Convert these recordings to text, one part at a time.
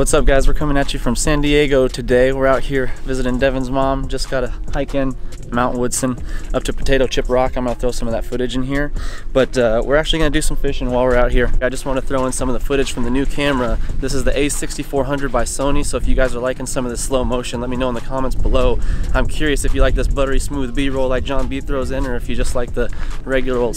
What's up guys? We're coming at you from San Diego today. We're out here visiting Devin's mom. Just got a hike in Mount Woodson up to Potato Chip Rock. I'm gonna throw some of that footage in here. But uh, we're actually gonna do some fishing while we're out here. I just wanna throw in some of the footage from the new camera. This is the A6400 by Sony. So if you guys are liking some of the slow motion, let me know in the comments below. I'm curious if you like this buttery smooth B-roll like Jon B throws in or if you just like the regular old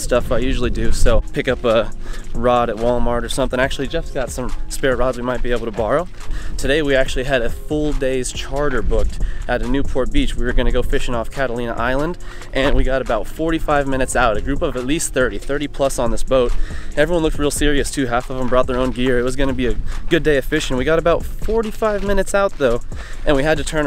stuff I usually do. So pick up a rod at Walmart or something. Actually, Jeff's got some spare rods we might be able to borrow. Today we actually had a full day's charter booked at a Newport Beach. We were gonna go fishing off Catalina Island and we got about 45 minutes out, a group of at least 30, 30 plus on this boat. Everyone looked real serious too. Half of them brought their own gear. It was gonna be a good day of fishing. We got about 45 minutes out though and we had to turn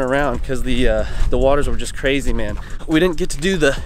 around because the, uh, the waters were just crazy, man. We didn't get to do the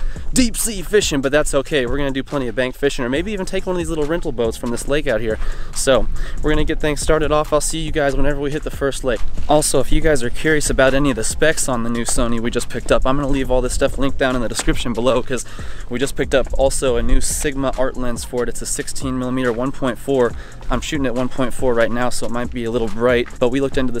deep sea fishing, but that's okay. We're gonna do plenty of bank fishing or maybe even take one of these little rental boats from this lake out here. So we're gonna get things started off. I'll see you guys whenever we hit the first lake. Also, if you guys are curious about any of the specs on the new Sony we just picked up, I'm gonna leave all this stuff linked down in the description below because we just picked up also a new Sigma art lens for it. It's a 16 millimeter 1.4. I'm shooting at 1.4 right now, so it might be a little bright, but we looked into the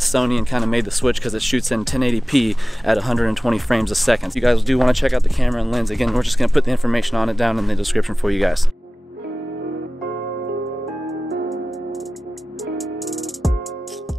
Sony and kind of made the switch because it shoots in 1080p at 120 frames a second. You guys do want to check out the camera and lens, again, we're just going to put the information on it down in the description for you guys.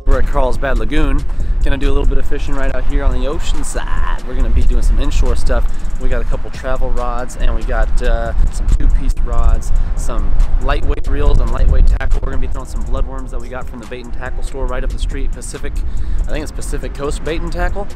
We're at Carlsbad Lagoon. Gonna do a little bit of fishing right out here on the ocean side. We're gonna be doing some inshore stuff. We got a couple travel rods and we got uh, some two-piece rods, some lightweight reels and lightweight tackle. We're gonna be throwing some bloodworms that we got from the bait and tackle store right up the street, Pacific, I think it's Pacific Coast Bait and Tackle.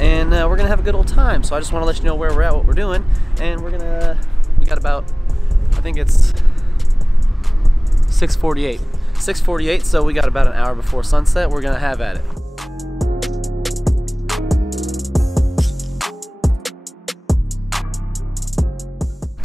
And uh, we're gonna have a good old time. So I just wanna let you know where we're at, what we're doing. And we're gonna, we got about, I think it's 648. 648, so we got about an hour before sunset. We're gonna have at it.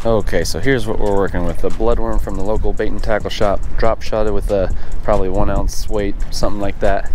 Okay, so here's what we're working with. A bloodworm from the local bait and tackle shop. Drop shot it with a probably one ounce weight, something like that.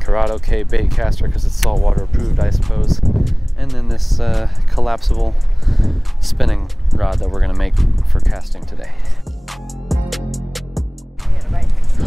Curado K bait caster because it's saltwater approved, I suppose. And then this uh, collapsible spinning rod that we're gonna make for casting today.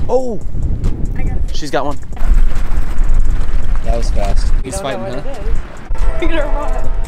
Oh! She's got one. That was fast. He's fighting, huh? Peter Rod.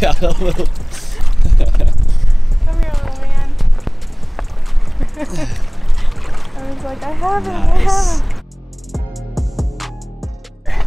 Got a little. Come here, little man. I was like, I have him, I have him.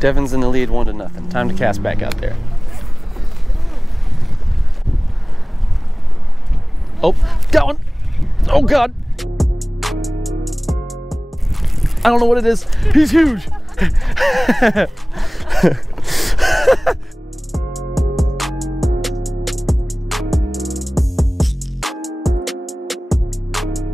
Devin's in the lead, one to nothing. Time to cast back out there. Oh, got one. Oh God. I don't know what it is. He's huge.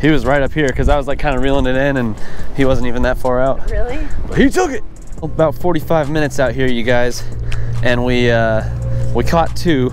he was right up here because I was like kind of reeling it in and he wasn't even that far out. Really? But he took it. About 45 minutes out here, you guys, and we uh, we caught two,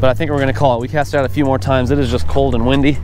but I think we're gonna call it. We cast it out a few more times. It is just cold and windy,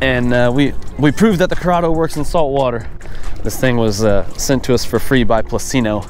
and uh, we we proved that the Curado works in salt water. This thing was uh, sent to us for free by Plusinno.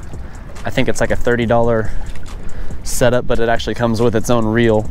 I think it's like a $30 setup, but it actually comes with its own reel,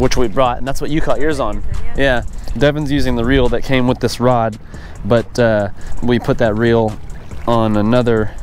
which we brought, and that's what you caught yours on. Yeah, Devin's using the reel that came with this rod, but uh, we put that reel on another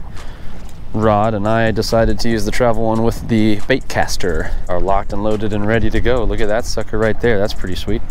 rod and I decided to use the travel one with the bait caster. Are locked and loaded and ready to go. Look at that sucker right there. That's pretty sweet.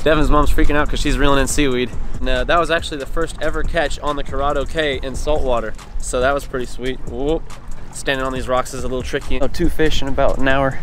Devin's mom's freaking out because she's reeling in seaweed. And, uh, that was actually the first ever catch on the Curado K in saltwater. So that was pretty sweet. Whoop. Standing on these rocks is a little tricky. Oh, two fish in about an hour.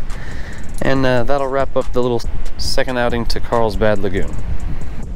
And uh, that'll wrap up the little second outing to Carlsbad Lagoon.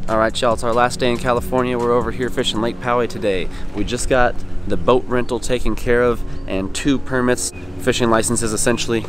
All right, y'all, it's our last day in California. We're over here fishing Lake Poway today. We just got the boat rental taken care of and two permits, fishing licenses essentially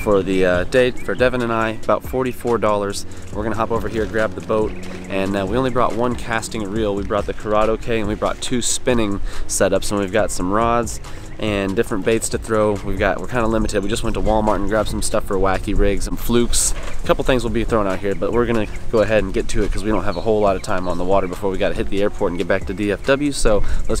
for the uh, day for Devin and I, about $44. We're gonna hop over here, grab the boat, and uh, we only brought one casting reel. We brought the Curado K and we brought two spinning setups and we've got some rods and different baits to throw. We've got, we're kind of limited. We just went to Walmart and grabbed some stuff for wacky rigs, and flukes. A couple things will be thrown out here, but we're gonna go ahead and get to it because we don't have a whole lot of time on the water before we gotta hit the airport and get back to DFW. So let's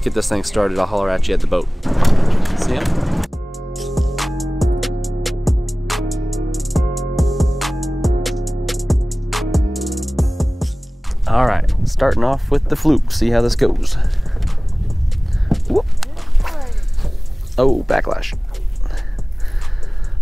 get this thing started. I'll holler at you at the boat. See ya. All right, starting off with the fluke. See how this goes. Whoop. Oh, backlash.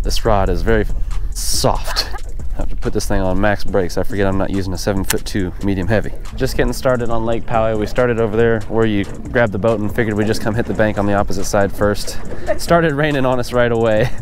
This rod is very soft. I have to put this thing on max brakes. I forget I'm not using a seven foot two medium heavy. Just getting started on Lake Poway. We started over there where you grab the boat and figured we'd just come hit the bank on the opposite side first. Started raining on us right away.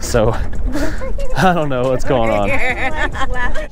So I don't know what's going on.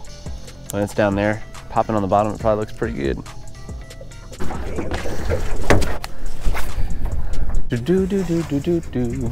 When it's down there, popping on the bottom, it probably looks pretty good. Do do do do do do do.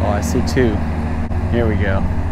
Oh, I see two. Here we go.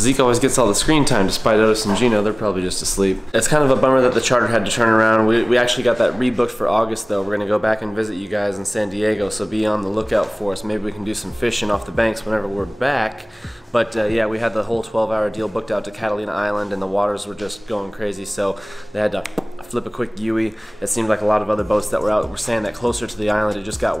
Zeke always gets all the screen time despite Otis and Gino. They're probably just asleep. It's kind of a bummer that the charter had to turn around. We, we actually got that rebooked for August though. We're going to go back and visit you guys in San Diego, so be on the lookout for us. Maybe we can do some fishing off the banks whenever we're back. But uh, yeah, we had the whole 12 hour deal booked out to Catalina Island and the waters were just going crazy, so they had to flip a quick Yui. It seemed like a lot of other boats that were out were saying that closer to the island it just got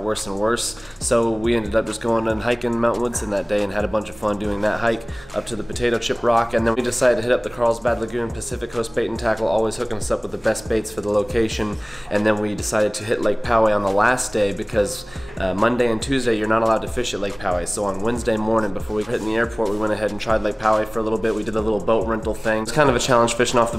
worse and worse. So we ended up just going and hiking Mount Woodson that day and had a bunch of fun doing that hike up to the Potato Chip Rock. And then we decided to hit up the Carlsbad Lagoon Pacific Coast Bait and Tackle, always hooking us up with the best baits for the location. And then we decided to hit Lake Poway on the last day because uh, Monday and Tuesday you're not allowed to fish at Lake Poway. So on Wednesday morning before we hit in the airport, we went ahead and tried Lake Poway for a little bit. We did a little boat rental thing. It's kind of a challenge fishing off the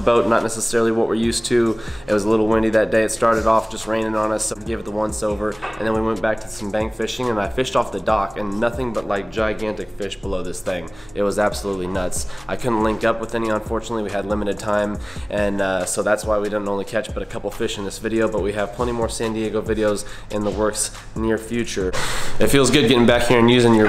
boat, not necessarily what we're used to. It was a little windy that day. It started off just raining on us, so we gave it the once over. And then we went back to some bank fishing and I fished off the dock and nothing but like gigantic fish below this thing. It was absolutely nuts. I couldn't link up with any, unfortunately. We had limited time. And uh, so that's why we didn't only catch but a couple fish in this video, but we have plenty more San Diego videos in the works near future. It feels good getting back here and using your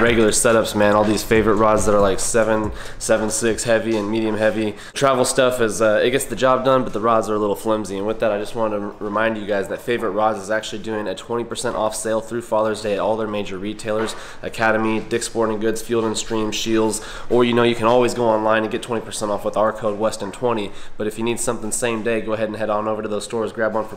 regular setups, man. All these favorite rods that are like seven, seven, six heavy and medium heavy. Travel stuff is, uh, it gets the job done, but the rods are a little flimsy. And with that, I just wanted to remind you guys that Favorite Rods is actually doing a 20% off sale through Father's Day at all their major retailers, Academy, Dick's Sporting Goods, Field and Stream, Scheels, or you know, you can always go online and get 20% off with our code Westin20. But if you need something same day, go ahead and head on over to those stores, grab one for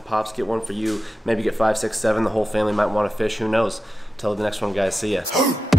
Pops, get one for you, maybe get five, six, seven. The whole family might want to fish, who knows? Till the next one, guys. See ya.